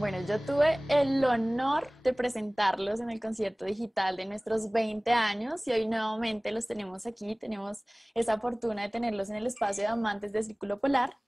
Bueno, yo tuve el honor de presentarlos en el concierto digital de nuestros 20 años y hoy nuevamente los tenemos aquí. Tenemos esa fortuna de tenerlos en el espacio de amantes de Círculo Polar.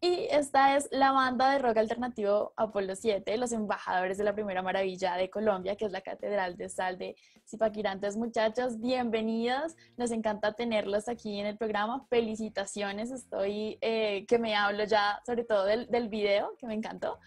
Y esta es la banda de rock alternativo Apolo 7, los embajadores de la primera maravilla de Colombia, que es la Catedral de Sal de Zipaquirantes. Muchachos, bienvenidos. Nos encanta tenerlos aquí en el programa. Felicitaciones. Estoy eh, que me hablo ya sobre todo del, del video, que me encantó.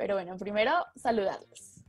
Pero bueno, primero saludarlos.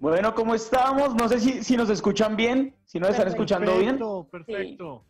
Bueno, ¿cómo estamos? No sé si, si nos escuchan bien, si nos están escuchando bien. Perfecto, perfecto.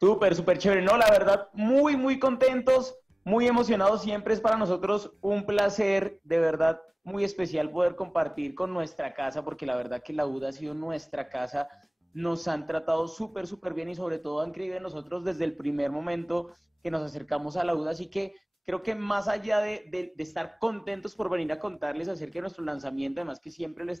Súper, súper chévere. No, la verdad, muy, muy contentos, muy emocionados. Siempre es para nosotros un placer, de verdad, muy especial poder compartir con nuestra casa, porque la verdad que la UDA ha sido nuestra casa. Nos han tratado súper, súper bien y sobre todo han creído en nosotros desde el primer momento que nos acercamos a la UDA. Así que creo que más allá de, estar contentos por venir a contarles acerca de nuestro lanzamiento, además que siempre les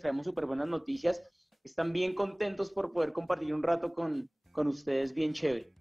traemos súper buenas noticias, están bien contentos por poder compartir un rato con, ustedes bien chévere.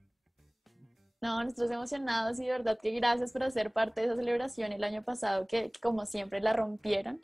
No, nosotros emocionados y de verdad que gracias por hacer parte de esa celebración el año pasado, que como siempre la rompieron.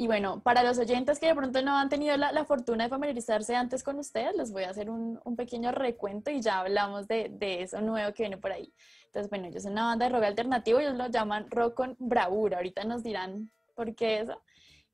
Y bueno, para los oyentes que de pronto no han tenido la, la, fortuna de familiarizarse antes con ustedes, les voy a hacer un, un pequeño recuento y ya hablamos de, de, eso nuevo que viene por ahí. Entonces, bueno, ellos son una banda de rock alternativo, ellos lo llaman rock con bravura, ahorita nos dirán por qué eso.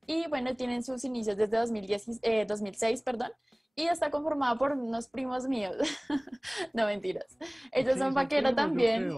Y bueno, tienen sus inicios desde 2010, eh, 2006, perdón, y está conformada por unos primos míos. no mentiras. Ellos sí, son vaqueros también.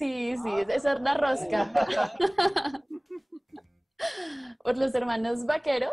Sí, sí, esa es la rosca. por los hermanos Vaquero,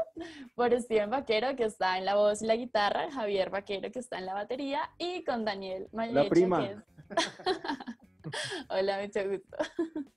por Steven Vaquero, que está en la voz y la guitarra, Javier Vaquero, que está en la batería, y con Daniel Mayecha, La prima. Es... Hola, mucho gusto.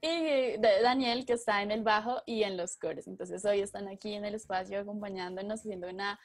y Daniel, que está en el bajo y en los coros. Entonces, hoy están aquí en el espacio acompañándonos, haciendo una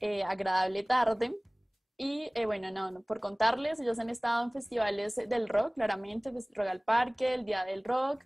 eh, agradable tarde. Y eh, bueno, no, no, por contarles, ellos han estado en festivales del rock, claramente, Rock al Parque, el Día del Rock,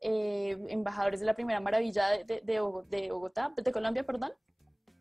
eh, embajadores de la primera maravilla de, de, de, Bogotá, de Colombia, perdón,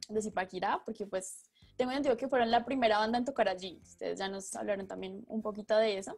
de Zipaquirá, porque pues tengo entendido que fueron la primera banda en tocar allí. Ustedes ya nos hablaron también un poquito de eso.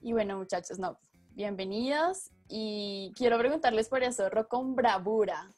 Y bueno, muchachos, no, bienvenidos. Y quiero preguntarles por eso, rock con bravura.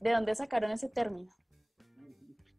¿De dónde sacaron ese término?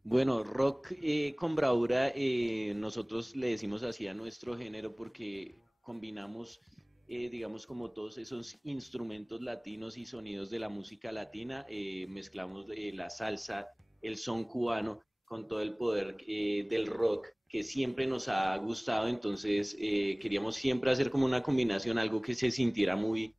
Bueno, rock eh, con bravura, eh, nosotros le decimos así a nuestro género porque combinamos, eh, digamos, como todos esos instrumentos latinos y sonidos de la música latina, eh, mezclamos la salsa, el son cubano con todo el poder eh, del rock que siempre nos ha gustado, entonces eh, queríamos siempre hacer como una combinación, algo que se sintiera muy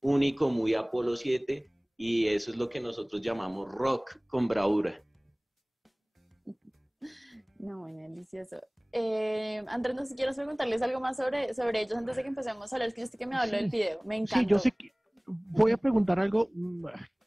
único, muy Apolo 7, y eso es lo que nosotros llamamos rock con bravura. No, bueno, delicioso. Eh, Andrés, no sé si quieres preguntarles algo más sobre, sobre ellos antes de que empecemos a hablar, es que yo sé que me habló sí, del video, me encanta. Sí, yo sé que voy a preguntar algo mm,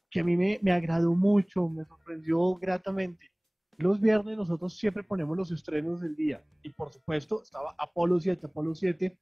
que a mí me, me agradó mucho, me sorprendió gratamente los viernes nosotros siempre ponemos los estrenos del día. Y por supuesto estaba Apolo 7, Apolo 7.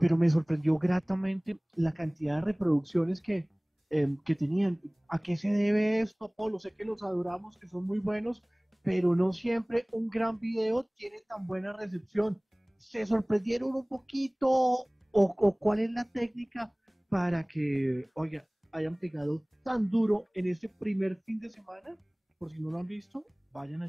Pero me sorprendió gratamente la cantidad de reproducciones que, eh, que tenían. ¿A qué se debe esto, Apolo? Sé que los adoramos, que son muy buenos, pero no siempre un gran video tiene tan buena recepción. ¿Se sorprendieron un poquito? ¿O, o cuál es la técnica para que, oiga, hayan pegado tan duro en este primer fin de semana? Por si no lo han visto, vayan a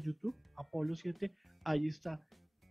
YouTube, Apolo 7, ahí está,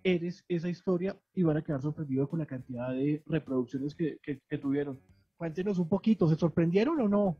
eres esa historia y van a quedar sorprendidos con la cantidad de reproducciones que, que, que tuvieron. Cuéntenos un poquito, ¿se sorprendieron o no?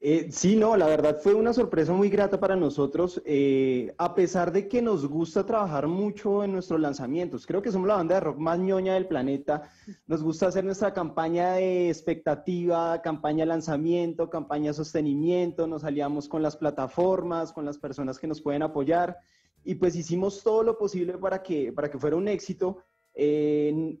Eh, sí, no, la verdad fue una sorpresa muy grata para nosotros, eh, a pesar de que nos gusta trabajar mucho en nuestros lanzamientos. Creo que somos la banda de rock más ñoña del planeta. Nos gusta hacer nuestra campaña de expectativa, campaña de lanzamiento, campaña de sostenimiento. Nos aliamos con las plataformas, con las personas que nos pueden apoyar y pues hicimos todo lo posible para que, para que fuera un éxito. En,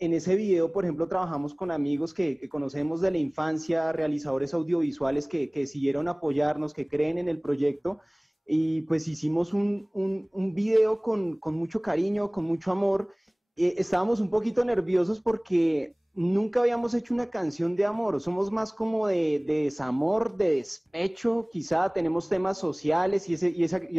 en, ese video, por ejemplo, trabajamos con amigos que, que conocemos de la infancia, realizadores audiovisuales que, que, decidieron apoyarnos, que creen en el proyecto. Y pues hicimos un, un, un video con, con, mucho cariño, con mucho amor. Eh, estábamos un poquito nerviosos porque nunca habíamos hecho una canción de amor. Somos más como de, de desamor, de despecho. Quizá tenemos temas sociales y ese, y y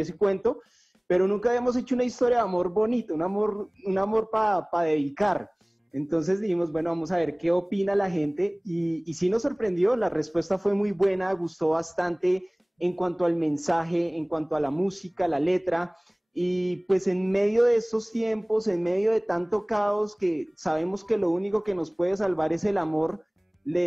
ese cuento pero nunca habíamos hecho una historia de amor bonito, un amor, un amor para pa dedicar. Entonces dijimos, bueno, vamos a ver qué opina la gente y, y sí nos sorprendió, la respuesta fue muy buena, gustó bastante, en cuanto al mensaje, en cuanto a la música, la letra. Y pues en medio de estos tiempos, en medio de tanto caos que sabemos que lo único que nos puede salvar es el amor, le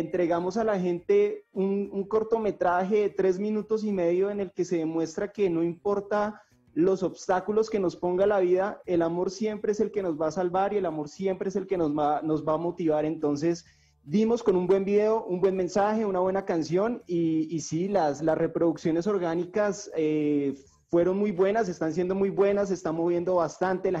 entregamos a la gente un, un cortometraje de tres minutos y medio en el que se demuestra que no importa los obstáculos que nos ponga la vida, el amor siempre es el que nos va a salvar y el amor siempre es el que nos va, nos va a motivar. Entonces, dimos con un buen video, un buen mensaje, una buena canción y, y sí, las, reproducciones orgánicas eh, fueron muy buenas, están siendo muy buenas, se está moviendo bastante, la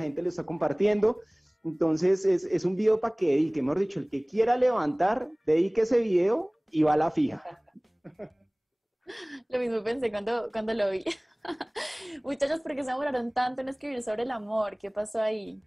gente lo está compartiendo. Entonces, es, es un video para que dedique, mejor dicho, el que quiera levantar, dedique ese video y va a la fija. Lo mismo pensé cuando, cuando lo vi. Muchachos, ¿por qué se demoraron tanto en escribir sobre el amor? ¿Qué pasó ahí?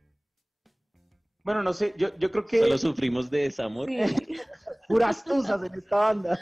Bueno, no sé, yo, yo creo que... Solo sufrimos de desamor. Sí. Puras tusas en esta banda.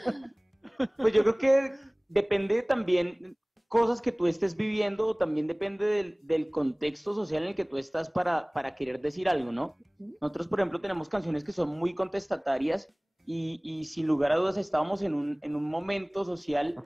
Pues yo creo que depende también cosas que tú estés viviendo, o también depende del, del contexto social en el que tú estás para, para querer decir algo, ¿no? Nosotros, por ejemplo, tenemos canciones que son muy contestatarias y, y sin lugar a dudas estábamos en un, en un momento social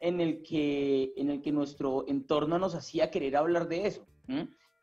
en el, que, en el que nuestro entorno nos hacía querer hablar de eso.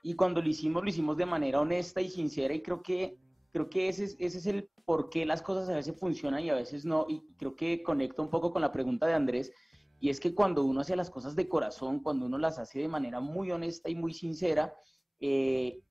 Y cuando lo hicimos, lo hicimos de manera honesta y sincera y creo que, creo que ese, es, ese es el por qué las cosas a veces funcionan y a veces no. Y creo que conecta un poco con la pregunta de Andrés. Y es que cuando uno hace las cosas de corazón, cuando uno las hace de manera muy honesta y muy sincera, eh,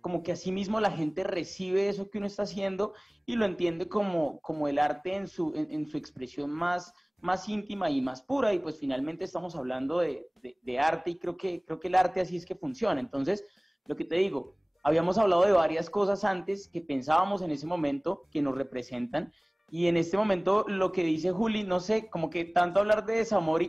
como que así mismo la gente recibe eso que uno está haciendo y lo entiende como, como el arte en su, en, su expresión más, más íntima y más pura. Y pues finalmente estamos hablando de, de, de, arte y creo que, creo que el arte así es que funciona. Entonces, lo que te digo, habíamos hablado de varias cosas antes que pensábamos en ese momento que nos representan. Y en este momento lo que dice Juli, no sé, como que tanto hablar de desamor y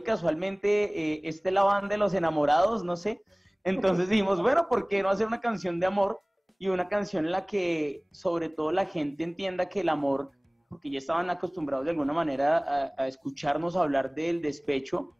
casualmente eh, este la banda de los enamorados, no sé. Entonces dijimos, bueno, ¿por qué no hacer una canción de amor? Y una canción en la que sobre todo la gente entienda que el amor, porque ya estaban acostumbrados de alguna manera a, escucharnos hablar del despecho,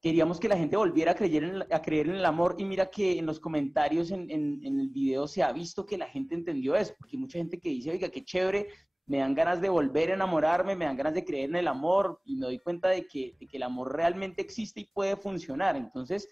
queríamos que la gente volviera a creer en, a creer en el amor y mira que en los comentarios en, en, el video se ha visto que la gente entendió eso, porque hay mucha gente que dice, oiga, qué chévere, me dan ganas de volver a enamorarme, me dan ganas de creer en el amor y me doy cuenta de que el amor realmente existe y puede funcionar. Entonces,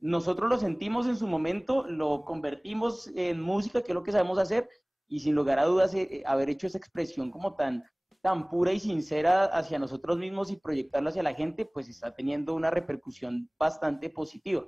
nosotros lo sentimos en su momento, lo convertimos en música, que es lo que sabemos hacer, y sin lugar a dudas, eh, haber hecho esa expresión como tan, tan pura y sincera hacia nosotros mismos y proyectarlo hacia la gente, pues está teniendo una repercusión bastante positiva.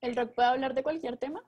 ¿El rock puede hablar de cualquier tema?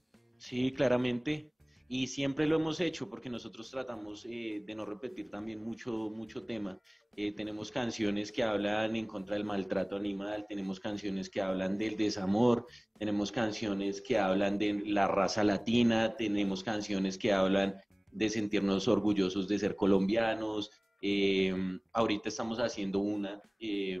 Sí, claramente. Y siempre lo hemos hecho porque nosotros tratamos eh, de no repetir también mucho, mucho tema. Eh, tenemos canciones que hablan en contra del maltrato animal, tenemos canciones que hablan del desamor, tenemos canciones que hablan de la raza latina, tenemos canciones que hablan de sentirnos orgullosos de ser colombianos. Eh, ahorita estamos haciendo una eh,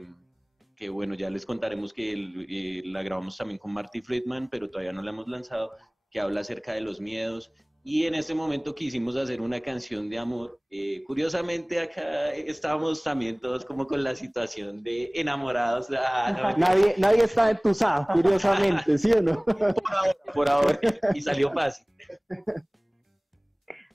que, bueno, ya les contaremos que el, eh, la grabamos también con Marty Friedman, pero todavía no la hemos lanzado, que habla acerca de los miedos. Y en este momento quisimos hacer una canción de amor. Eh, curiosamente acá estábamos también todos como con la situación de enamorados. Ah, no, nadie, nadie está entusado, curiosamente, ¿sí o no? Por ahora, por ahora. Y salió fácil.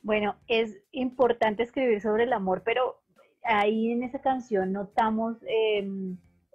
Bueno, es importante escribir sobre el amor, pero ahí en esa canción notamos eh,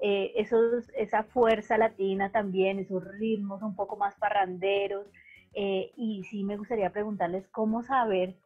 eh, esos, esa fuerza latina también, esos ritmos un poco más parranderos. Eh, y sí me gustaría preguntarles cómo saber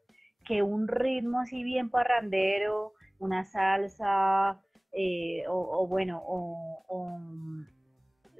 que un ritmo así bien parrandero, una salsa, eh, o, bueno, o,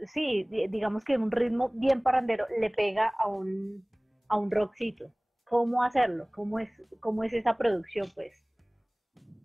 sí, digamos que un ritmo bien parrandero le pega a un, a un rockcito. ¿Cómo hacerlo? ¿Cómo es, cómo es esa producción, pues?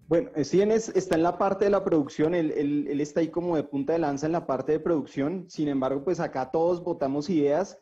Bueno, Cien está en la parte de la producción, él, él, él, está ahí como de punta de lanza en la parte de producción, sin embargo, pues acá todos votamos ideas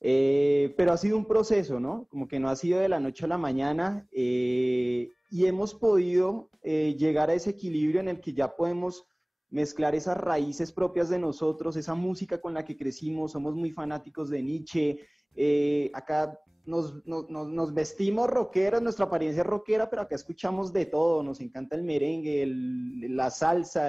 eh, pero ha sido un proceso, ¿no? Como que no ha sido de la noche a la mañana eh, y hemos podido eh, llegar a ese equilibrio en el que ya podemos mezclar esas raíces propias de nosotros, esa música con la que crecimos, somos muy fanáticos de Nietzsche, eh, acá nos, nos, nos, vestimos rockeros, nuestra apariencia es rockera, pero acá escuchamos de todo, nos encanta el merengue, el, la salsa,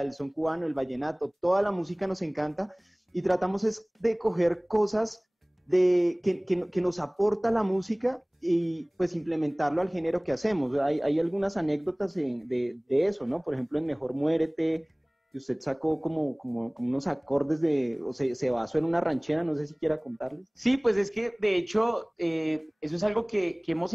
el son cubano, el vallenato, toda la música nos encanta y tratamos es de coger cosas de, que, que, nos aporta la música y pues implementarlo al género que hacemos. Hay, hay algunas anécdotas de, de, de, eso, ¿no? Por ejemplo, en Mejor Muérete, que usted sacó como, como, unos acordes de, o se, se, basó en una ranchera, no sé si quiera contarles. Sí, pues es que de hecho eh, eso es algo que, que hemos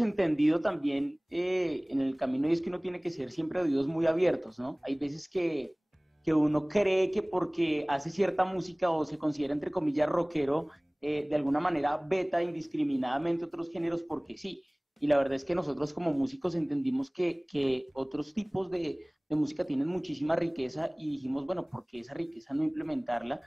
entendido también eh, en el camino y es que uno tiene que ser siempre oídos muy abiertos, ¿no? Hay veces que, que uno cree que porque hace cierta música o se considera entre comillas rockero, eh, de alguna manera veta indiscriminadamente otros géneros porque sí. Y la verdad es que nosotros como músicos entendimos que, que otros tipos de, de música tienen muchísima riqueza y dijimos, bueno, ¿por qué esa riqueza no implementarla?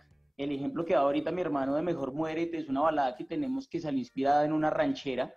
El ejemplo que da ahorita mi hermano de Mejor Muérete es una balada que tenemos que salió inspirada en una ranchera,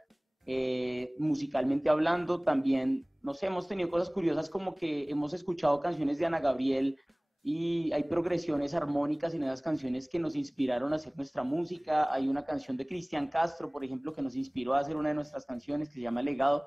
eh, musicalmente hablando. También, no sé, hemos tenido cosas curiosas como que hemos escuchado canciones de Ana Gabriel y hay progresiones armónicas en esas canciones que nos inspiraron a hacer nuestra música. Hay una canción de Cristian Castro, por ejemplo, que nos inspiró a hacer una de nuestras canciones que se llama Legado.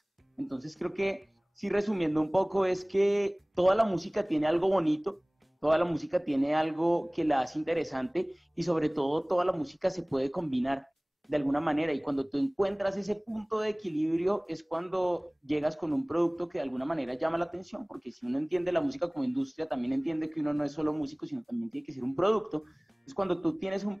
Entonces creo que sí, resumiendo un poco, es que toda la música tiene algo bonito, toda la música tiene algo que la hace interesante y sobre todo toda la música se puede combinar de alguna manera y cuando tú encuentras ese punto de equilibrio es cuando llegas con un producto que de alguna manera llama la atención, porque si uno entiende la música como industria, también entiende que uno no es solo músico, sino también tiene que ser un producto. Es cuando tú tienes un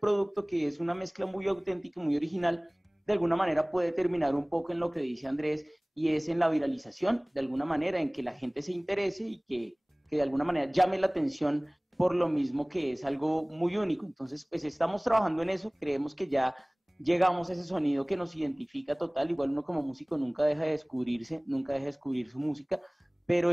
producto que es una mezcla muy auténtica, muy original, de alguna manera puede terminar un poco en lo que dice Andrés, y es en la viralización, de alguna manera, en que la gente se interese y que, que de alguna manera llame la atención por lo mismo que es algo muy único. Entonces, pues estamos trabajando en eso, creemos que ya llegamos a ese sonido que nos identifica total, igual uno como músico nunca deja de descubrirse, nunca deja de descubrir su música, pero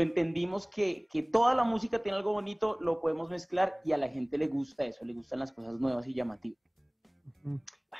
entendimos que, que, toda la música tiene algo bonito, lo podemos mezclar y a la gente le gusta eso, le gustan las cosas nuevas y llamativas.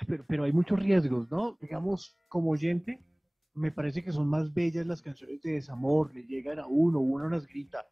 Pero, pero hay muchos riesgos, ¿no? Digamos, como oyente, me parece que son más bellas las canciones de desamor, le llegan a uno, uno las grita.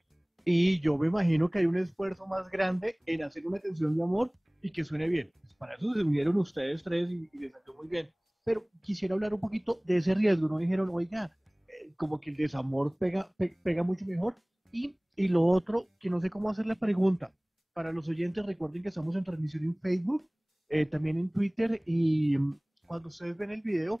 Y yo me imagino que hay un esfuerzo más grande en hacer una canción de amor y que suene bien. Pues para eso se unieron ustedes tres y, les salió muy bien. Pero quisiera hablar un poquito de ese riesgo. No dijeron, oiga, eh, como que el desamor pega, pega mucho mejor. Y, y lo otro, que no sé cómo hacer la pregunta. Para los oyentes, recuerden que estamos en transmisión en Facebook, eh, también en Twitter y mm, cuando ustedes ven el video,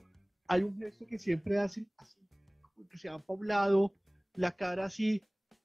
hay un gesto que siempre hacen, así, que se han poblado, la cara así,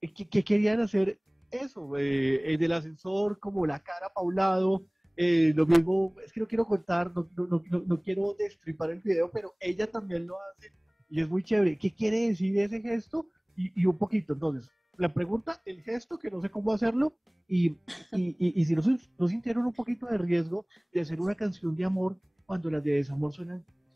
eh, que, querían hacer eso, eh, el del ascensor, como la cara paulado, eh, lo mismo, es que no quiero contar, no, no, no, quiero destripar el video, pero ella también lo hace y es muy chévere. ¿Qué quiere decir ese gesto? Y, y un poquito, entonces, la pregunta, el gesto, que no sé cómo hacerlo, y, y, y, si no, no sintieron un poquito de riesgo de hacer una canción de amor cuando las de desamor suenan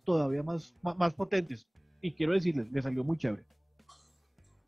todavía más, más, potentes. Y quiero decirles, me salió muy chévere.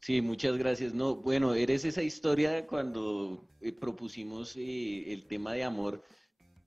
Sí, muchas gracias. No, bueno, eres esa historia cuando eh, propusimos eh, el tema de amor.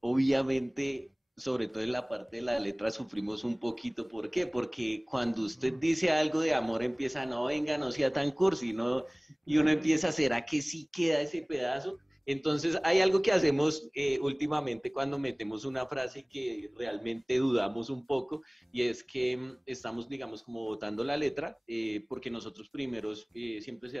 Obviamente, sobre todo en la parte de la letra, sufrimos un poquito. ¿Por qué? Porque cuando usted dice algo de amor, empieza, no, venga, no sea tan cursi, ¿no? Y uno empieza, ¿será que sí queda ese pedazo? Entonces, hay algo que hacemos eh, últimamente cuando metemos una frase que realmente dudamos un poco y es que mm, estamos, digamos, como votando la letra, eh, porque nosotros primeros eh, siempre se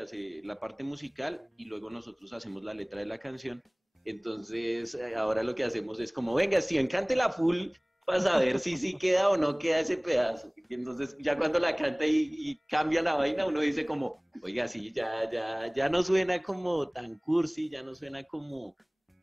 hace la parte musical y luego nosotros hacemos la letra de la canción. Entonces, ahora lo que hacemos es como, venga, si encante la full, para saber si sí queda o no queda ese pedazo. Y entonces ya cuando la canta y, cambia la vaina, uno dice como, oiga, sí, ya, ya, ya no suena como tan cursi, ya no suena como,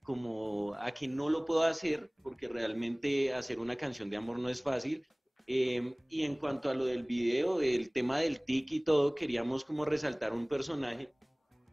como a que no lo puedo hacer, porque realmente hacer una canción de amor no es fácil. Em, y en cuanto a lo del video, el tema del tic y todo, queríamos como resaltar un personaje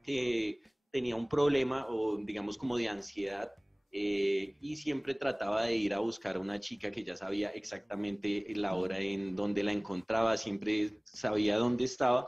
que tenía un problema o digamos como de ansiedad eh, y siempre trataba de ir a buscar a una chica que ya sabía exactamente la hora en donde la encontraba, siempre sabía dónde estaba,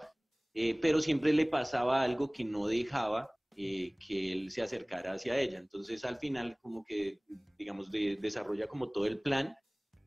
eh, pero siempre le pasaba algo que no dejaba eh, que él se acercara hacia ella. Entonces al final como que, digamos, desarrolla como todo el plan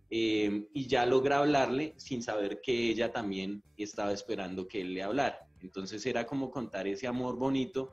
y ya logra hablarle sin saber que ella también estaba esperando que él le hablara. Entonces era como contar ese amor bonito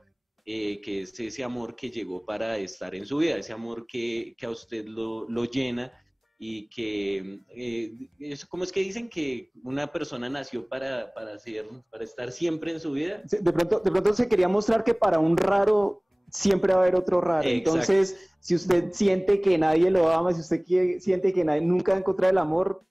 eh, que es ese amor que llegó para estar en su vida, ese amor que, que a usted lo, lo, llena y que, eh, ¿cómo es que dicen que una persona nació para, para, ser, para estar siempre en su vida? De pronto, de pronto se quería mostrar que para un raro siempre va a haber otro raro. Entonces, si usted siente que nadie lo ama, si usted siente que nadie, nunca va a encontrar el amor,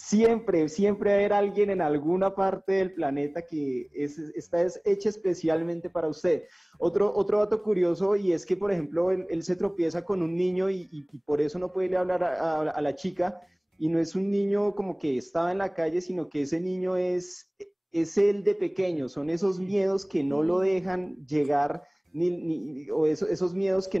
siempre, siempre haber alguien en alguna parte del planeta que es, esta es hecha especialmente para usted. Otro, otro dato curioso y es que, por ejemplo, él, se tropieza con un niño y, por eso no puede ir a hablar a, la chica y no es un niño como que estaba en la calle, sino que ese niño es, es el de pequeño, son esos miedos que no lo dejan llegar ni, o esos miedos que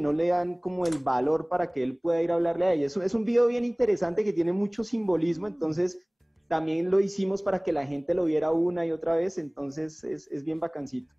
no le dan como el valor para que él pueda ir a hablarle a ella. Es, es un video bien interesante que tiene mucho simbolismo, entonces también lo hicimos para que la gente lo viera una y otra vez, entonces es, es bien bacancito.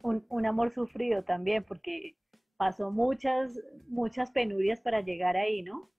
Un, un, amor sufrido también, porque pasó muchas, muchas penurias para llegar ahí, ¿no?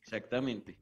Exactamente.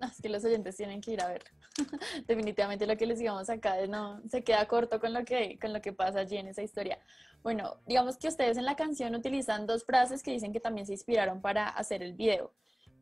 Es que los oyentes tienen que ir a ver. Definitivamente lo que les digamos acá no se queda corto con lo que con lo que pasa allí en esa historia. Bueno, digamos que ustedes en la canción utilizan dos frases que dicen que también se inspiraron para hacer el video.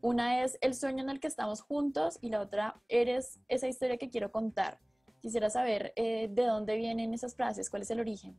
Una es el sueño en el que estamos juntos y la otra eres esa historia que quiero contar. Quisiera saber eh, de dónde vienen esas frases, cuál es el origen.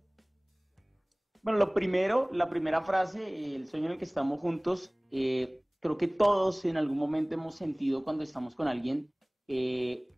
Bueno, lo primero, la primera frase, el sueño en el que estamos juntos, eh, creo que todos en algún momento hemos sentido cuando estamos con alguien eh,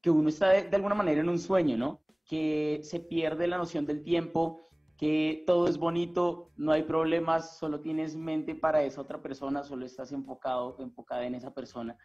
que uno está de, alguna manera en un sueño, ¿no? Que se pierde la noción del tiempo, que todo es bonito, no hay problemas, solo tienes mente para esa otra persona, solo estás enfocado, enfocada en esa persona.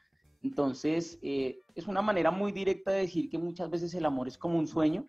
Entonces, eh, es una manera muy directa de decir que muchas veces el amor es como un sueño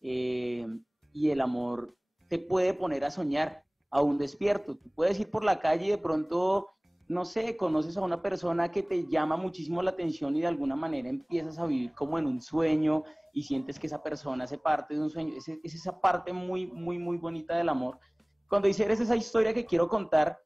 eh, y el amor te puede poner a soñar aún despierto. Tú puedes ir por la calle y de pronto no sé, conoces a una persona que te llama muchísimo la atención y de alguna manera empiezas a vivir como en un sueño y sientes que esa persona hace parte de un sueño. Es, esa parte muy, muy, muy bonita del amor. Cuando dice, eres esa historia que quiero contar,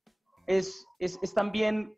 es, es, es también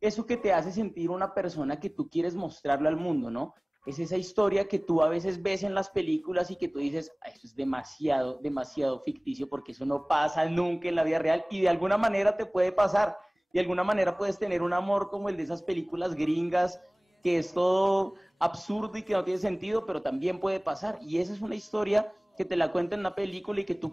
eso que te hace sentir una persona que tú quieres mostrarlo al mundo, ¿no? Es esa historia que tú a veces ves en las películas y que tú dices, eso es demasiado, demasiado ficticio porque eso no pasa nunca en la vida real y de alguna manera te puede pasar de alguna manera puedes tener un amor como el de esas películas gringas, que es todo absurdo y que no tiene sentido, pero también puede pasar. Y esa es una historia que te la cuenta en una película y que tú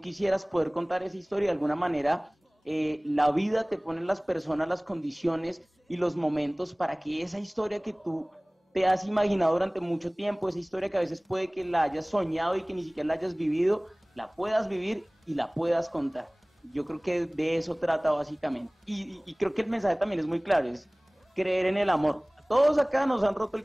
quisieras poder contar esa historia de alguna manera. Eh, la vida te pone las personas, las condiciones y los momentos para que esa historia que tú te has imaginado durante mucho tiempo, esa historia que a veces puede que la hayas soñado y que ni siquiera la hayas vivido, la puedas vivir y la puedas contar. Yo creo que de eso trata básicamente. Y, creo que el mensaje también es muy claro, es creer en el amor. Todos acá nos han roto el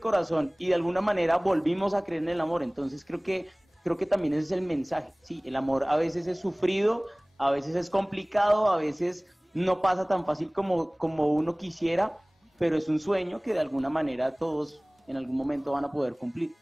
corazón y de alguna manera volvimos a creer en el amor. Entonces creo que, creo que también ese es el mensaje. Sí, el amor a veces es sufrido, a veces es complicado, a veces no pasa tan fácil como, como uno quisiera, pero es un sueño que de alguna manera todos en algún momento van a poder cumplir.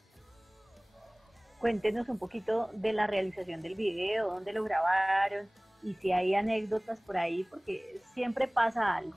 Cuéntenos un poquito de la realización del video, dónde lo grabaron, y si hay anécdotas por ahí, porque siempre pasa algo.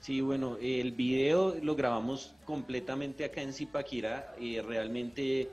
Sí, bueno, el video lo grabamos completamente acá en Zipaquira. y realmente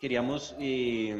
queríamos, eh,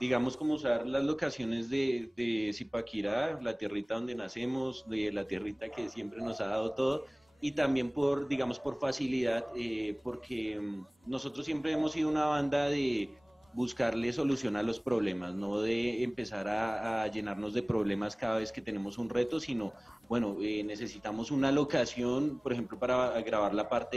digamos, como usar las locaciones de, de Zipaquirá, la tierrita donde nacemos, de la tierrita que siempre nos ha dado todo, y también por, digamos, por facilidad, eh, porque mm, nosotros siempre hemos sido una banda de buscarle solución a los problemas, no de empezar a, llenarnos de problemas cada vez que tenemos un reto, sino, bueno, eh, necesitamos una locación, por ejemplo, para grabar la parte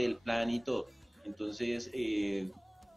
del plan y todo. Entonces, eh,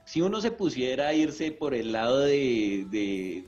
si uno se pusiera a irse por el lado de,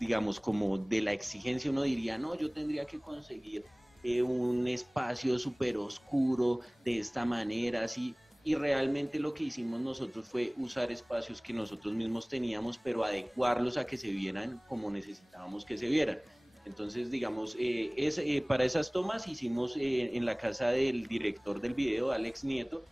digamos, como de la exigencia, uno diría, no, yo tendría que conseguir eh, un espacio súper oscuro de esta manera, así y realmente lo que hicimos nosotros fue usar espacios que nosotros mismos teníamos, pero adecuarlos a que se vieran como necesitábamos que se vieran. Entonces, digamos, eh, es, eh, para esas tomas hicimos eh, en la casa del director del video, Alex Nieto,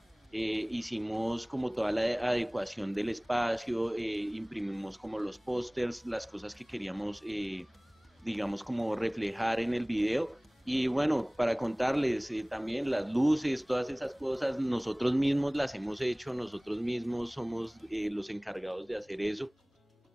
hicimos como toda la adecuación del espacio, imprimimos como los pósters, las cosas que queríamos, digamos, como reflejar en el video y bueno, para contarles eh, también las luces, todas esas cosas, nosotros mismos las hemos hecho, nosotros mismos somos eh, los encargados de hacer eso.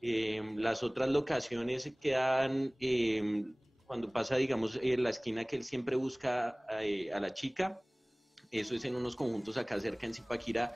Em, las otras locaciones quedan em, cuando pasa, digamos, la esquina que él siempre busca eh, a la chica. Eso es en unos conjuntos acá cerca en Zipaquirá.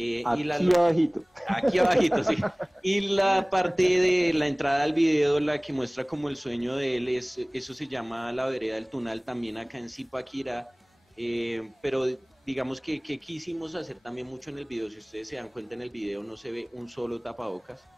Eh, aquí abajito. Aquí abajito, sí. Y la parte de la entrada al video, la que muestra como el sueño de él, es, eso se llama La Vereda del Tunal, también acá en Zipaquirá. Eh, pero digamos que, que quisimos hacer también mucho en el video. Si ustedes se dan cuenta en el video no se ve un solo tapabocas.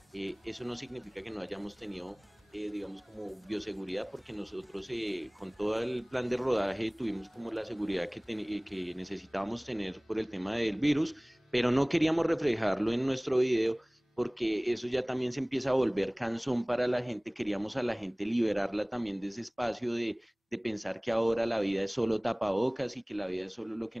Eh, eso no significa que no hayamos tenido, eh, digamos, como bioseguridad, porque nosotros eh, con todo el plan de rodaje tuvimos como la seguridad que, que necesitábamos tener por el tema del virus, pero no queríamos reflejarlo en nuestro video porque eso ya también se empieza a volver cansón para la gente. Queríamos a la gente liberarla también de ese espacio de, de pensar que ahora la vida es solo tapabocas y que la vida es solo lo que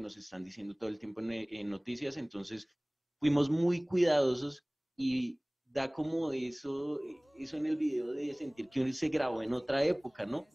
nos están diciendo todo el tiempo en, noticias. Entonces fuimos muy cuidadosos y da como eso, eso en el video de sentir que se grabó en otra época, ¿no?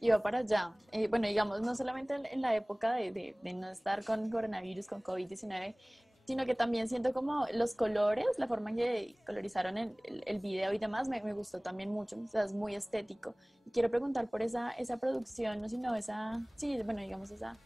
Iba para allá. Eh, bueno, digamos, no solamente en la época de, de, de no estar con coronavirus, con COVID-19, sino que también siento como los colores, la forma en que colorizaron el, el, video y demás, me, me, gustó también mucho, o sea, es muy estético. Y quiero preguntar por esa, esa producción, no sino esa, sí, bueno, digamos, esa,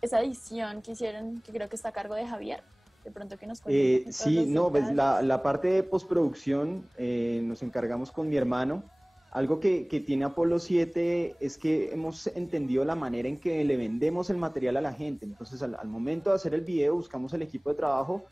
esa edición que hicieron, que creo que está a cargo de Javier. De pronto que nos eh, Sí, no, pues la, la, parte de postproducción eh, nos encargamos con mi hermano algo que, tiene Apolo 7 es que hemos entendido la manera en que le vendemos el material a la gente. Entonces, al, momento de hacer el video, buscamos el equipo de trabajo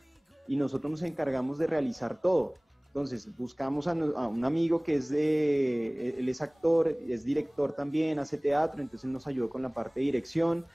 y nosotros nos encargamos de realizar todo. Entonces, buscamos a, un amigo que es de, él es actor, es director también, hace teatro, entonces nos ayudó con la parte de dirección.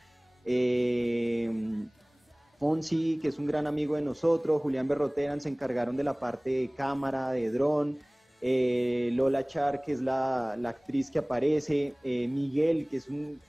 Eh, Fonsi, que es un gran amigo de nosotros, Julián Berroteran se encargaron de la parte de cámara, de dron. Eh, Lola Char, que es la, actriz que aparece, eh, Miguel, que es un,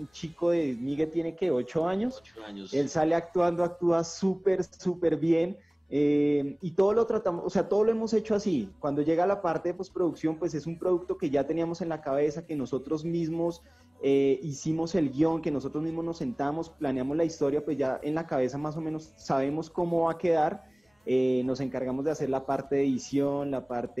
chico de, Miguel tiene que 8 años. años. Él sale actuando, actúa súper, súper bien. Eh, y todo lo tratamos, o sea, todo lo hemos hecho así. Cuando llega la parte de postproducción, pues es un producto que ya teníamos en la cabeza, que nosotros mismos hicimos el guion, que nosotros mismos nos sentamos, planeamos la historia, pues ya en la cabeza más o menos sabemos cómo va a quedar eh, nos encargamos de hacer la parte de edición, la parte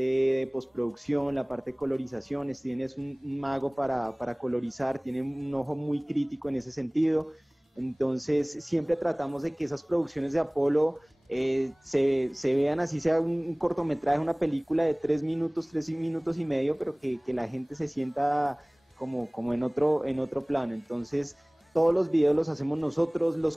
de postproducción, la parte de colorización. Steven es un, mago para, para, colorizar, tiene un ojo muy crítico en ese sentido. Entonces, siempre tratamos de que esas producciones de Apolo eh, se, se, vean así, sea un, cortometraje, una película de tres minutos, tres minutos y medio, pero que, que la gente se sienta como, como en, otro, en otro plano. Entonces, todos los videos los hacemos nosotros, los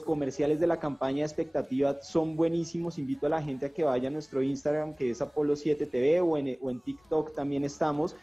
comerciales de la campaña de expectativa son buenísimos. Invito a la gente a que vaya a nuestro Instagram, que es Apolo7TV, o en, o en TikTok también estamos.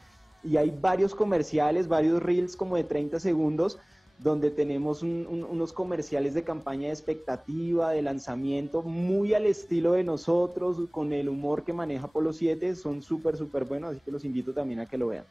Y hay varios comerciales, varios reels como de 30 segundos, donde tenemos unos comerciales de campaña de expectativa, de lanzamiento, muy al estilo de nosotros, con el humor que maneja Apolo 7. Son súper, súper buenos, así que los invito también a que lo vean.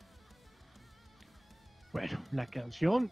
Bueno, la canción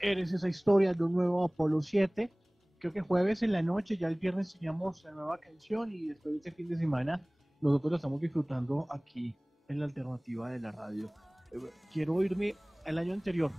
Eres esa historia de un nuevo Apolo 7. Creo que jueves en la noche, ya el viernes teníamos la nueva canción y después de este fin de semana nosotros la estamos disfrutando aquí en la alternativa de la radio. Eh, quiero irme al año anterior.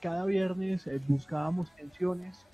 Cada viernes eh, buscábamos canciones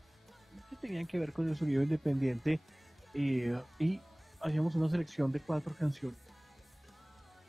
que tenían que ver con el sonido independiente eh, y hacíamos una selección de cuatro canciones.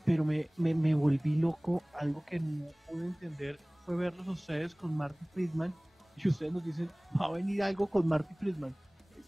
Pero me, me, me volví loco, algo que no pude entender fue verlos ustedes con Marty Friedman y ustedes nos dicen, va a venir algo con Marty Friedman.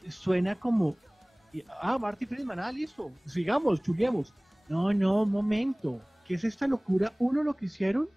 Suena como, ah, Marty Friedman, ah, listo, sigamos, chuguemos. No, no, un momento, ¿qué es esta locura? Uno, lo que hicieron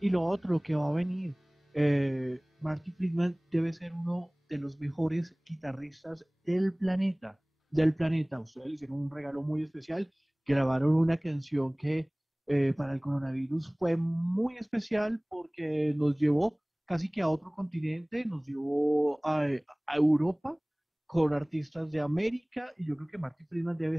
y lo otro, lo que va a venir. Eh, Marty Friedman debe ser uno de los mejores guitarristas del planeta, del planeta. Ustedes le hicieron un regalo muy especial, grabaron una canción que eh, para el coronavirus fue muy especial porque nos llevó casi que a otro continente, nos llevó a, Europa con artistas de América y yo creo que Marty Friedman debe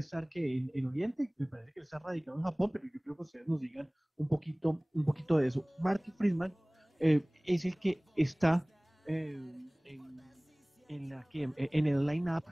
estar que en, Oriente, me parece que está radicado en Japón, pero yo creo que ustedes nos digan un poquito, un poquito de eso. Marty Friedman eh, es el que está eh, en, en el line-up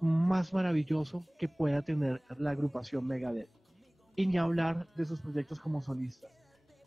más maravilloso que pueda tener la agrupación Megadeth y ni hablar de sus proyectos como solista.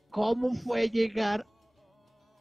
¿Cómo fue llegar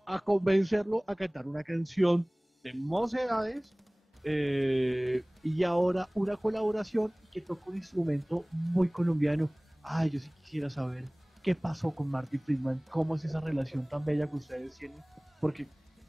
a convencerlo a cantar una canción de mocedades eh, y ahora una colaboración que toca un instrumento muy colombiano? Ay, yo sí quisiera saber qué pasó con Marty Friedman, cómo es esa relación tan bella que ustedes tienen, porque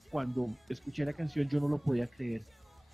cuando escuché la canción yo no lo podía creer.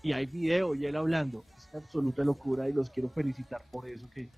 Y hay video y él hablando, es una absoluta locura y los quiero felicitar por eso que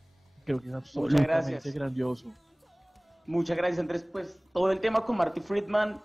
Creo que es absolutamente grandioso. Muchas gracias, Andrés. Pues todo el tema con Marty Friedman,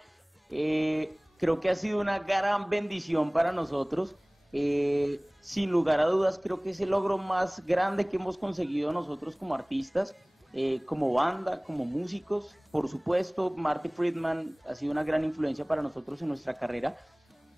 eh, creo que ha sido una gran bendición para nosotros. Eh, sin lugar a dudas, creo que es el logro más grande que hemos conseguido nosotros como artistas, eh, como banda, como músicos. Por supuesto, Marty Friedman ha sido una gran influencia para nosotros en nuestra carrera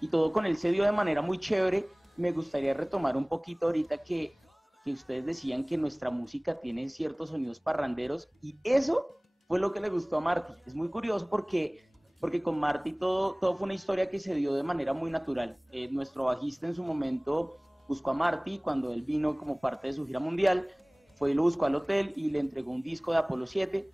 y todo con él se dio de manera muy chévere. Me gustaría retomar un poquito ahorita que, que ustedes decían que nuestra música tiene ciertos sonidos parranderos y eso fue lo que le gustó a Marty. Es muy curioso porque porque con Marty todo, todo fue una historia que se dio de manera muy natural. Eh, nuestro bajista en su momento buscó a Marty cuando él vino como parte de su gira mundial, fue y lo buscó al hotel y le entregó un disco de Apolo 7.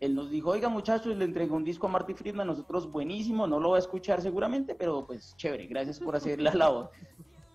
Él nos dijo, oiga muchachos, le entregó un disco a Marty Friedman, nosotros buenísimo, no lo va a escuchar seguramente, pero pues chévere, gracias por hacer la labor.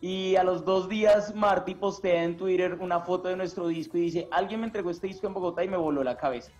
Y a los dos días Marty postea en Twitter una foto de nuestro disco y dice, alguien me entregó este disco en Bogotá y me voló la cabeza.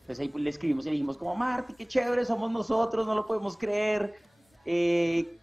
Entonces ahí le escribimos y le dijimos como, Marty, qué chévere, somos nosotros, no lo podemos creer. Eh,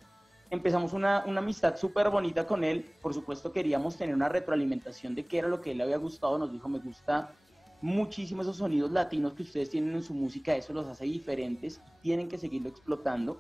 empezamos una, una amistad súper bonita con él. Por supuesto queríamos tener una retroalimentación de qué era lo que le había gustado. Nos dijo, me gusta muchísimo esos sonidos latinos que ustedes tienen en su música, eso los hace diferentes tienen que seguirlo explotando.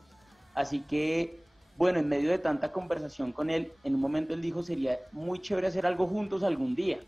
Así que, bueno, en medio de tanta conversación con él, en un momento él dijo, sería muy chévere hacer algo juntos algún día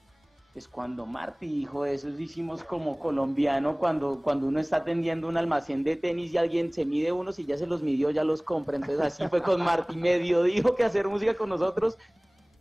es cuando Marty dijo eso, hicimos como colombiano, cuando, cuando uno está atendiendo un almacén de tenis y alguien se mide uno, si ya se los midió, ya los compra. Entonces así fue con Marty, medio dijo que hacer música con nosotros.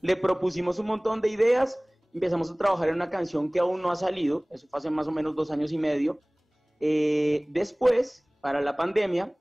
Le propusimos un montón de ideas, empezamos a trabajar en una canción que aún no ha salido, eso fue hace más o menos dos años y medio. Eh, después, para la pandemia,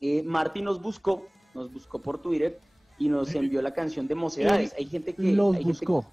eh, Marty nos buscó, nos buscó por Twitter y nos envió la canción de Mocedades. Hay gente que... Los hay buscó.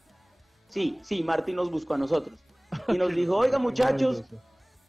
Sí, sí, Martín nos buscó a nosotros. Y nos dijo, oiga muchachos,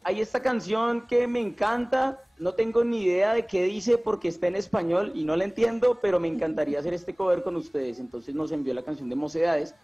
hay esta canción que me encanta, no tengo ni idea de qué dice porque está en español y no la entiendo, pero me encantaría hacer este cover con ustedes. Entonces nos envió la canción de Mocedades,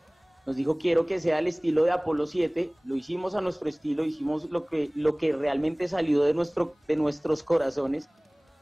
nos dijo, quiero que sea el estilo de Apolo 7, lo hicimos a nuestro estilo, hicimos lo que, lo que realmente salió de, nuestro, de nuestros corazones.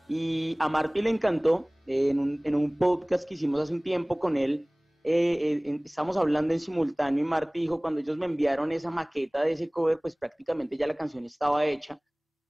Y a Martín le encantó, en, un, en un podcast que hicimos hace un tiempo con él, eh, eh estamos hablando en simultáneo y Marty dijo, cuando ellos me enviaron esa maqueta de ese cover, pues prácticamente ya la canción estaba hecha.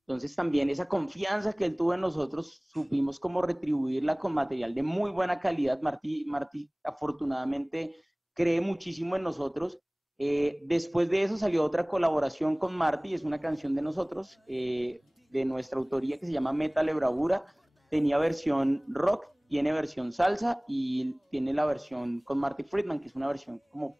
Entonces también esa confianza que él tuvo en nosotros, supimos cómo retribuirla con material de muy buena calidad. Marty, Marty afortunadamente cree muchísimo en nosotros. Eh, después de eso salió otra colaboración con Marty, es una canción de nosotros, eh, de nuestra autoría que se llama Metal Bravura. Tenía versión rock tiene versión salsa y tiene la versión con Marty Friedman, que es una versión como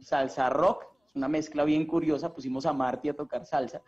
salsa rock, es una mezcla bien curiosa, pusimos a Marty a tocar salsa,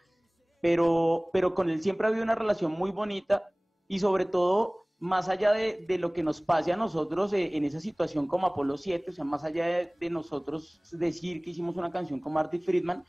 pero, pero con él siempre ha habido una relación muy bonita y sobre todo, más allá de, de lo que nos pase a nosotros eh, en esa situación como Apolo 7, o sea, más allá de, nosotros decir que hicimos una canción con Marty Friedman,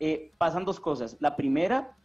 eh, pasan dos cosas. La primera,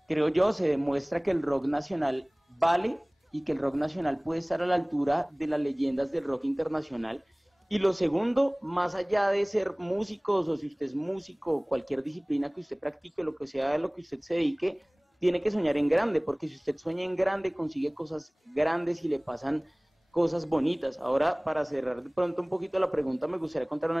creo yo, se demuestra que el rock nacional vale y que el rock nacional puede estar a la altura de las leyendas del rock internacional. Y lo segundo, más allá de ser músicos o si usted es músico cualquier disciplina que usted practique, lo que sea lo que usted se dedique, tiene que soñar en grande, porque si usted sueña en grande, consigue cosas grandes y le pasan cosas bonitas. Ahora, para cerrar de pronto un poquito la pregunta, me gustaría contar una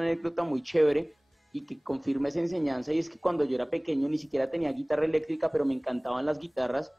anécdota muy chévere y que confirme esa enseñanza, y es que cuando yo era pequeño ni siquiera tenía guitarra eléctrica, pero me encantaban las guitarras.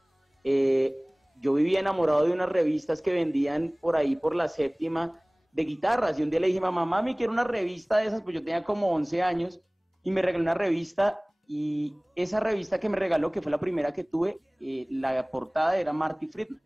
Eh, yo vivía enamorado de unas revistas que vendían por ahí por la séptima de guitarras. Y un día le dije, mamá, me quiero una revista de esas, pues yo tenía como 11 años y me regaló una revista y esa revista que me regaló, que fue la primera que tuve, eh, la portada era Marty Friedman.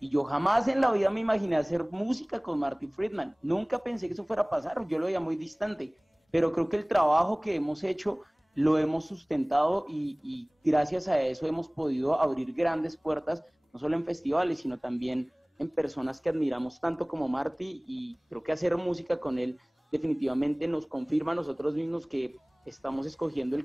Y yo jamás en la vida me imaginé hacer música con Marty Friedman. Nunca pensé que eso fuera a pasar, yo lo veía muy distante. Pero creo que el trabajo que hemos hecho lo hemos sustentado y, gracias a eso hemos podido abrir grandes puertas no solo en festivales, sino también en personas que admiramos tanto como Marty y creo que hacer música con él definitivamente nos confirma a nosotros mismos que estamos escogiendo el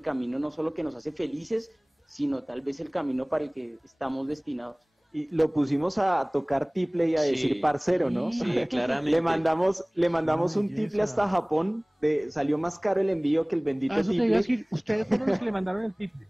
camino no solo que nos hace felices, sino tal vez el camino para el que estamos destinados. Y lo pusimos a tocar tiple y a decir parcero, ¿no? Sí, claramente. le mandamos, le mandamos un tiple hasta Japón, de, salió más caro el envío que el bendito Ah, eso te tiple. iba a decir, ustedes fueron los que le mandaron el tiple.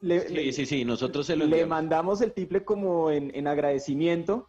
Le- Sí, le- sí, sí, nosotros se lo le enviamos. mandamos el tiple como en, en agradecimiento.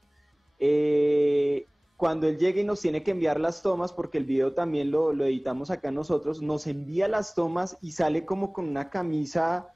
Eh, cuando él llegue y nos tiene que enviar las tomas, porque el video también lo, lo editamos acá nosotros, nos envía las tomas y sale como con una camisa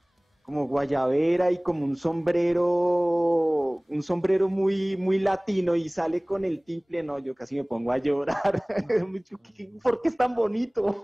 como guayabera y como un sombrero un sombrero muy, muy latino y sale con el timple, no, yo casi me pongo a llorar. ¿Por qué es tan bonito?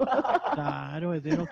Claro, es de no.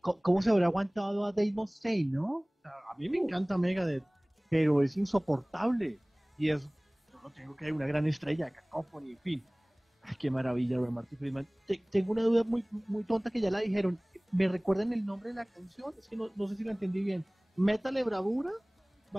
¿Cómo se habrá aguantado a Dave Mustaine, no? a mí me encanta Megadeth, pero es insoportable. Y es, yo no tengo que hay una gran estrella, Cacophony, en fin. Ay, qué maravilla, Marty Friedman. tengo una duda muy, muy tonta que ya la dijeron. ¿Me recuerdan el nombre de la canción? Es que no, no sé si la entendí bien. ¿Métale Bravura?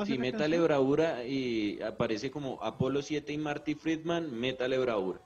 Sí, Métale Bravura y aparece como Apolo 7 y Marty Friedman, Métale Bravura.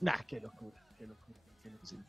Nah, qué locura, qué locura. Qué locura.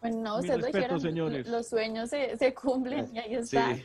Bueno, no, ustedes dijeron, señores. los sueños se, se cumplen y ahí está.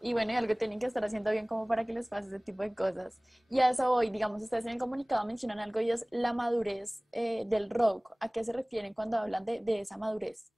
Y bueno, y algo tienen que estar haciendo bien como para que les pase ese tipo de cosas. Y a eso hoy, digamos, ustedes en el comunicado mencionan algo y es la madurez eh, del rock. ¿A qué se refieren cuando hablan de, de esa madurez?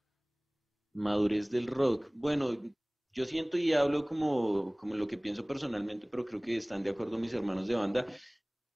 Madurez del rock. Bueno, yo siento y hablo como, como lo que pienso personalmente, pero creo que están de acuerdo mis hermanos de banda,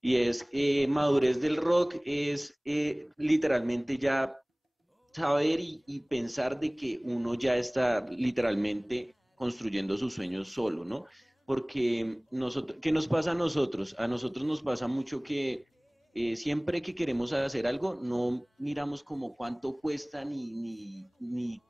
y es eh, madurez del rock es eh, literalmente ya saber y, pensar de que uno ya está literalmente construyendo sus sueños solo, ¿no? Porque nosotros, ¿qué nos pasa a nosotros? A nosotros nos pasa mucho que eh, siempre que queremos hacer algo, no miramos como cuánto cuesta ni, ni, ni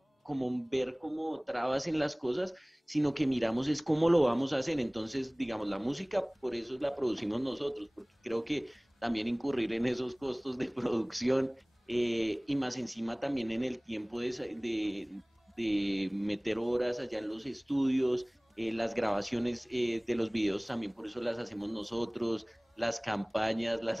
como ver como trabas en las cosas, sino que miramos es cómo lo vamos a hacer. Entonces, digamos, la música, por eso la producimos nosotros, porque creo que también incurrir en esos costos de producción eh, y más encima también en el tiempo de, de, meter horas allá en los estudios, eh, las grabaciones eh, de los videos también por eso las hacemos nosotros, las campañas las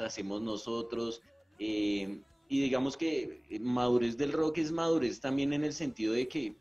hacemos nosotros y digamos que eh, madurez del rock es madurez también en el sentido de que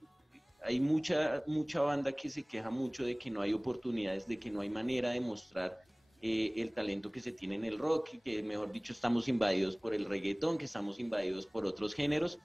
hay mucha, mucha banda que se queja mucho de que no hay oportunidades, de que no hay manera de mostrar eh, el talento que se tiene en el rock, que mejor dicho estamos invadidos por el reggaetón, que estamos invadidos por otros géneros,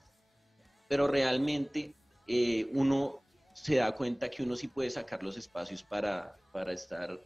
pero realmente eh, uno se da cuenta que uno sí puede sacar los espacios para, para estar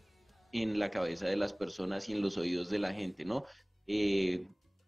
en la cabeza de las personas y en los oídos de la gente, ¿no?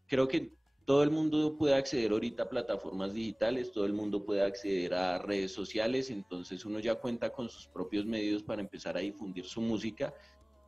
creo que todo el mundo puede acceder ahorita a plataformas digitales, todo el mundo puede acceder a redes sociales, entonces uno ya cuenta con sus propios medios para empezar a difundir su música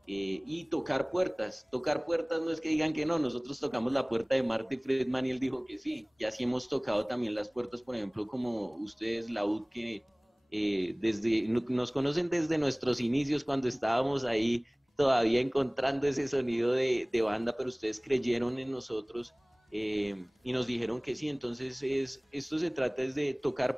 eh, y tocar puertas. Tocar puertas no es que digan que no, nosotros tocamos la puerta de Marty Friedman y dijo que sí, y así hemos tocado también las puertas, por ejemplo, como ustedes, la UD, que eh, desde, nos conocen desde nuestros inicios cuando estábamos ahí todavía encontrando ese sonido de, de banda, pero ustedes creyeron en nosotros eh, y nos dijeron que sí, entonces es, esto se trata es de tocar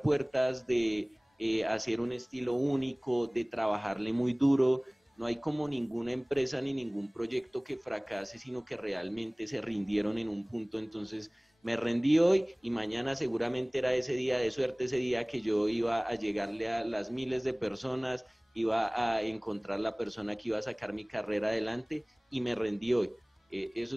puertas, de eh, hacer un estilo único, de trabajarle muy duro. No hay como ninguna empresa ni ningún proyecto que fracase, sino que realmente se rindieron en un punto. Entonces me rendí hoy y mañana seguramente era ese día de suerte, ese día que yo iba a llegarle a las miles de personas, iba a encontrar la persona que iba a sacar mi carrera adelante y me rendí hoy. Eh, eso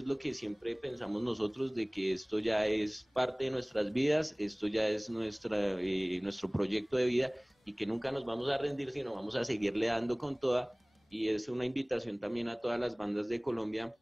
es lo que siempre pensamos nosotros, de que esto ya es parte de nuestras vidas, esto ya es nuestra, eh, nuestro proyecto de vida y que nunca nos vamos a rendir, sino vamos a seguirle dando con toda. Y es una invitación también a todas las bandas de Colombia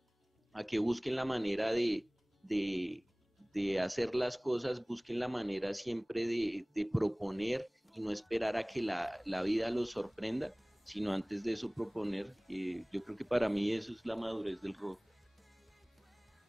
a que busquen la manera de, de, de hacer las cosas, busquen la manera siempre de, de proponer y no esperar a que la, la, vida los sorprenda, sino antes de eso proponer. Eh, yo creo que para mí eso es la madurez del rock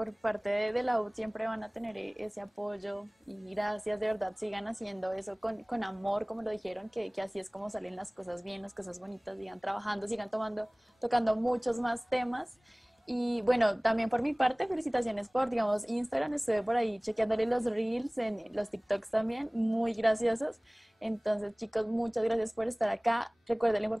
por parte de, la U siempre van a tener e, ese apoyo y gracias, de verdad, sigan haciendo eso con, con amor, como lo dijeron, que, que, así es como salen las cosas bien, las cosas bonitas, sigan trabajando, sigan tomando, tocando muchos más temas. Y bueno, también por mi parte, felicitaciones por, digamos, Instagram, estuve por ahí chequeándole los reels, en los TikToks también, muy graciosos. Entonces, chicos, muchas gracias por estar acá. Recuerden, por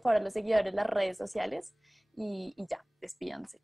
favor a los seguidores las redes sociales y, y ya, despídanse.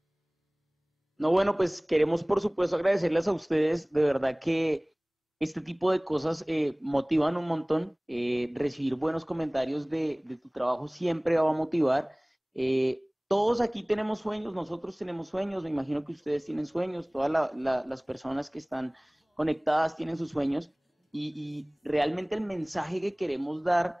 No, bueno, pues queremos por supuesto agradecerles a ustedes, de verdad que este tipo de cosas eh, motivan un montón, eh, recibir buenos comentarios de, tu trabajo siempre va a motivar. Eh, todos aquí tenemos sueños, nosotros tenemos sueños, me imagino que ustedes tienen sueños, todas las personas que están conectadas tienen sus sueños y, y realmente el mensaje que queremos dar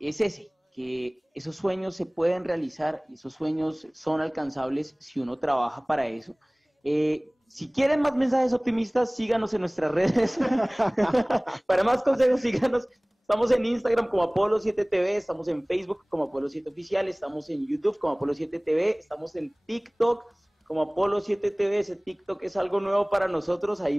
es ese, que esos sueños se pueden realizar esos sueños son alcanzables si uno trabaja para eso. Eh, si quieren más mensajes optimistas, síganos en nuestras redes. para más consejos, síganos. Estamos en Instagram como Apolo 7 TV, estamos en Facebook como Apolo 7 Oficial, estamos en YouTube como Apolo 7 TV, estamos en TikTok como Apolo 7 TV. Ese TikTok es algo nuevo para nosotros, ahí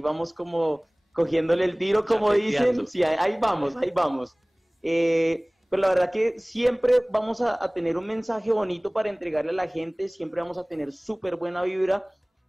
vamos como cogiéndole el tiro, como dicen. Sí, ahí, vamos, ahí vamos. Eh, pero la verdad que siempre vamos a, a, tener un mensaje bonito para entregarle a la gente, siempre vamos a tener súper buena vibra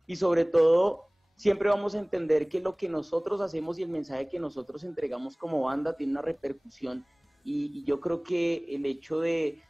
y sobre todo siempre vamos a entender que lo que nosotros hacemos y el mensaje que nosotros entregamos como banda tiene una repercusión. Y, yo creo que el hecho de,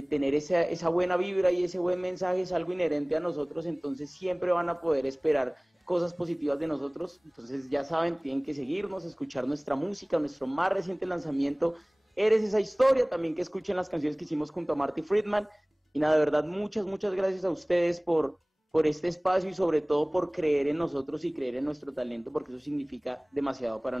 tener esa, esa, buena vibra y ese buen mensaje es algo inherente a nosotros, entonces siempre van a poder esperar cosas positivas de nosotros, entonces ya saben, tienen que seguirnos, escuchar nuestra música, nuestro más reciente lanzamiento, Eres esa historia, también que escuchen las canciones que hicimos junto a Marty Friedman, y nada, de verdad, muchas, muchas gracias a ustedes por, por este espacio y sobre todo por creer en nosotros y creer en nuestro talento, porque eso significa demasiado para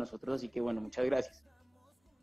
nosotros. Así que bueno, muchas gracias.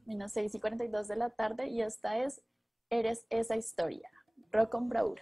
Menos 6 y 42 de la tarde y esta es Eres esa historia. Rock con bravura.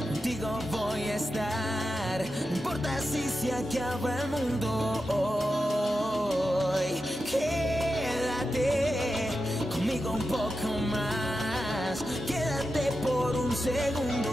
Contigo voy a estar, no importa si se acaba el mundo hoy. Quédate conmigo un poco más, quédate por un segundo.